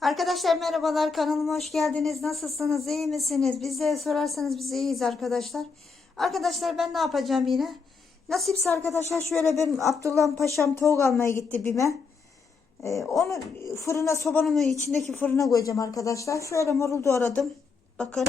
Arkadaşlar merhabalar kanalıma hoş geldiniz. Nasılsınız? iyi misiniz? Bizlere sorarsanız biz iyiyiz arkadaşlar. Arkadaşlar ben ne yapacağım yine? Nasipse arkadaşlar şöyle benim Abdullah Paşam tavuk almaya gitti bime. Ee, onu fırına sobanın içindeki fırına koyacağım arkadaşlar. Şöyle morul doğradım. Bakın.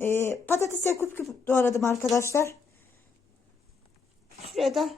Ee, patatesi küp küp doğradım arkadaşlar. Şuraya da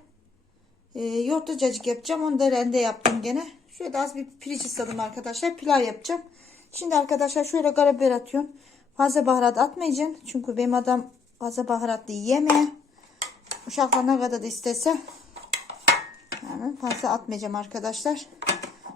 e, yoğurtlu cacık yapacağım. Onu da rende yaptım gene. Şöyle az bir pirinç ısladım arkadaşlar. Pilav yapacağım. Şimdi arkadaşlar şöyle karabiber atıyorum. Fazla baharat atmayacağım. Çünkü benim adam fazla baharatlı yiyemiyor. Uşaklar ne kadar da istese. Yani fazla atmayacağım arkadaşlar.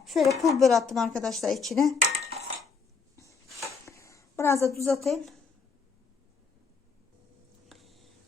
Şöyle pul biber attım arkadaşlar içine. Biraz da tuz atayım.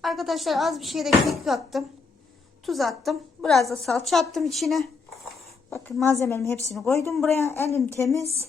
Arkadaşlar az bir şey de kekik attım. Tuz attım. Biraz da salça attım içine. Bakın malzemelerin hepsini koydum buraya. Elim temiz.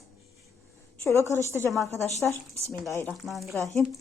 Şöyle karıştıracağım arkadaşlar. Bismillahirrahmanirrahim.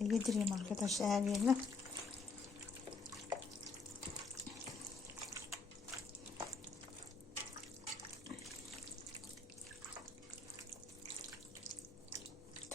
Yedireyim arkadaşlar her yerine.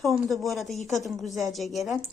Da bu arada yıkadım güzelce gelen.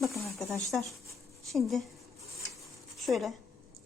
Bakın arkadaşlar. Şimdi şöyle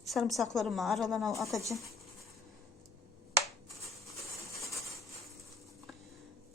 sarımsaklarımı aralarına atacağım.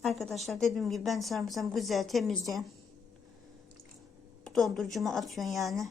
Arkadaşlar dediğim gibi ben sarımsağımı güzel temizleyeyim. Dondurucuma atıyorum yani.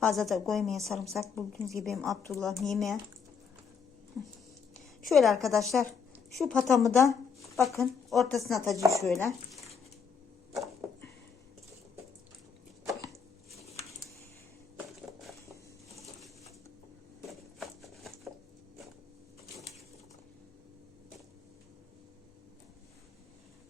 Fazla da koymayın sarımsak. Bildiğiniz gibi benim Abdullah yemeğe. Şöyle arkadaşlar. Şu patamı da bakın ortasına atacağım şöyle.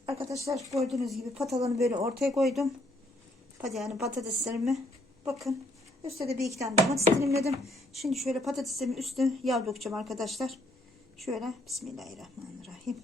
Arkadaşlar gördüğünüz gibi patalarını böyle ortaya koydum. Yani patateslerimi bakın. Üstte de bir iki tane domates dilimledim. Şimdi şöyle patateslerimin üstüne yağ dökeceğim arkadaşlar. Şöyle Bismillahirrahmanirrahim.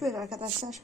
Şöyle arkadaşlar.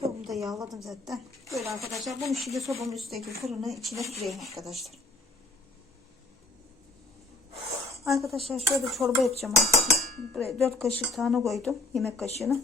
Tavuğumu da yağladım zaten. Böyle arkadaşlar. Bunu şimdi sobamın üstteki fırını içine süreyim arkadaşlar. Arkadaşlar şöyle çorba yapacağım. Buraya 4 kaşık tane koydum. Yemek kaşığını.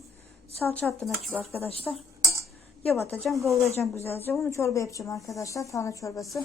Salça attım açık arkadaşlar. Yav atacağım. Kavuracağım güzelce. Bunu çorba yapacağım arkadaşlar. Tane çorbası.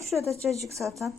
Şurada cacık zaten.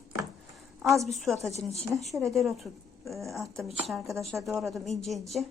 Az bir su atacağım içine. Şöyle dereotu e, attım içine arkadaşlar. Doğradım ince ince.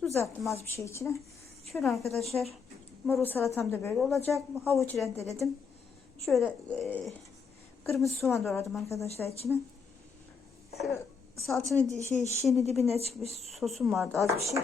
Tuz attım az bir şey içine. Şöyle arkadaşlar. Marul salatam da böyle olacak. Havuç rendeledim. Şöyle e, kırmızı soğan doğradım arkadaşlar içine. Şu salçanın şey, şişenin dibine bir sosum vardı az bir şey.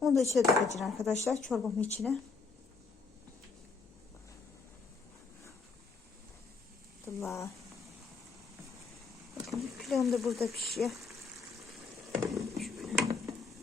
Onu da içine dökeceğim arkadaşlar çorbamın içine. Allah. Bakın pilavım da burada pişiyor.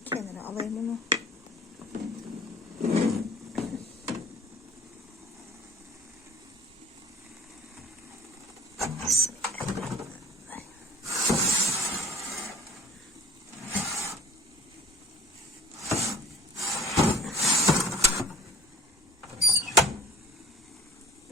Şöyle kenara alayım onu. Bismillah.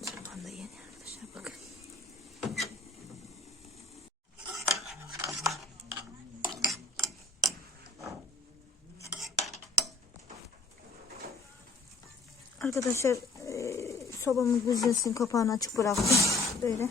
Soğan da yeni arkadaşlar bakın. Arkadaşlar e, sobamın güzelsin kapağını açık bıraktım. Böyle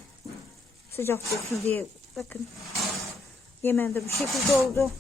sıcak dursun diye bakın. Yemeğim de bu şekilde oldu.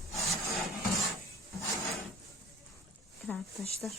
Bakın arkadaşlar.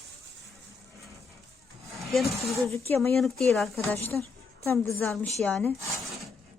Yanık gibi gözüküyor ama yanık değil arkadaşlar. Tam kızarmış yani.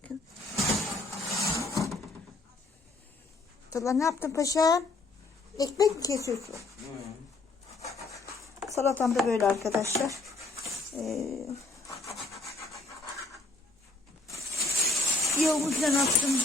Bakın. Abdullah ne yaptın paşam? Ekmek mi kesiyorsun? Salatam da böyle arkadaşlar. Ee, Yağımızdan attım.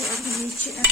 Yağımın içine.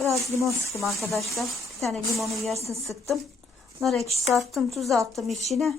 Biraz limon sıktım arkadaşlar. Bir tane limonun yarısını sıktım. Nar ekşisi attım. Tuz attım içine.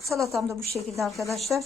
Salatam da bu şekilde arkadaşlar.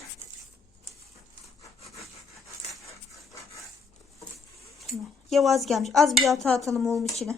Yavaş gelmiş. Az bir hata atalım oğlum içine.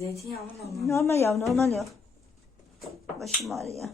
Zeytinyağı mı normal? Normal yav normal yav. Başım ağrıyor.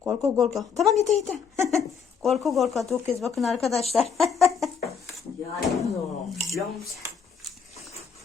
Korku korku. Tamam yeter yeter. korku korku. Çok kez bakın arkadaşlar. Ya ne o? Biliyor musun?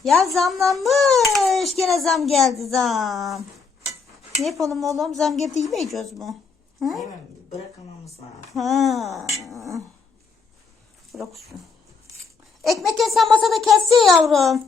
ya zamlanmış. Gene zam geldi zam. Ne yapalım oğlum? Zam geldi yemeyeceğiz mu? Hı? Hemen bırakamamız lazım. Ha. Bırak usta. Ekmek yesen masada kessin yavrum.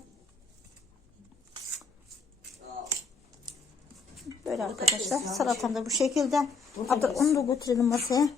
Böyle arkadaşlar. Salatam da bu şekilde. Hatta onu da götürelim masaya.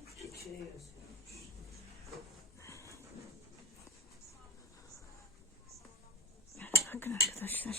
Bakın arkadaşlar.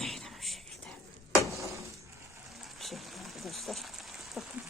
Aynen bu şekilde. Bu şekilde arkadaşlar. Bakın.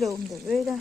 Pilavım da böyle.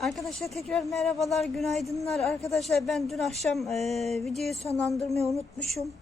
Arkadaşlar tekrar merhabalar, günaydınlar. Arkadaşlar ben dün akşam e, videoyu sonlandırmayı unutmuşum.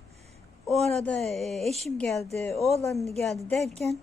O arada e, eşim geldi, oğlan geldi derken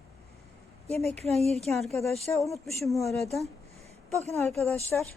yemek falan yerken arkadaşlar unutmuşum o arada. Bakın arkadaşlar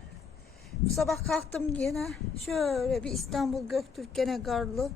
bu sabah kalktım yine şöyle bir İstanbul Göktürk gene karlı.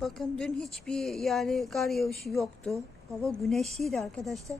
Bakın dün hiçbir yani kar yağışı yoktu. Hava güneşliydi arkadaşlar.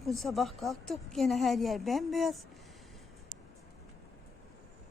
Bugün sabah kalktık gene her yer bembeyaz.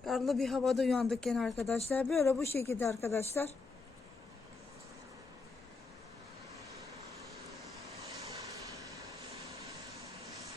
Karlı bir havada uyandık gene arkadaşlar. Böyle bu şekilde arkadaşlar.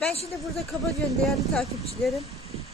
Ben şimdi burada kapatıyorum değerli takipçilerim.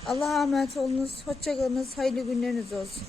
Allah'a emanet olunuz. Hoşçakalınız. Hayırlı günleriniz olsun.